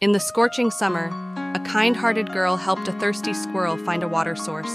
In the scorching summer, a kind hearted girl helped a thirsty squirrel find a water source.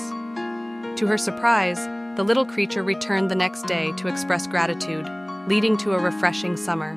To her surprise, the little creature returned the next day to express gratitude, leading to a refreshing summer.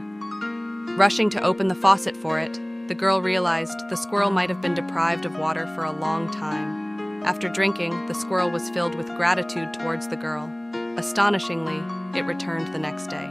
Rushing to open the faucet for it, the girl realized the squirrel might have been deprived of water for a long time. After drinking, the squirrel was filled with gratitude towards the girl. Astonishingly, it returned the next day.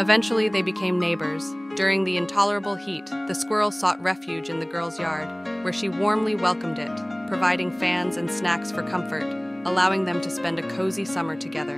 Eventually, they became neighbors. During the intolerable heat, the squirrel sought refuge in the girl's yard, where she warmly welcomed it, providing fans and snacks for comfort, allowing them to spend a cozy summer together.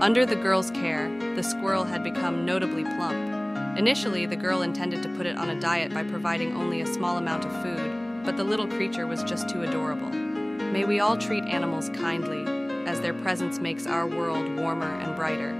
Under the girl's care, the squirrel had become notably plump. Initially, the girl intended to put it on a diet by providing only a small amount of food, but the little creature was just too adorable. May we all treat animals kindly, as their presence makes our world warmer and brighter.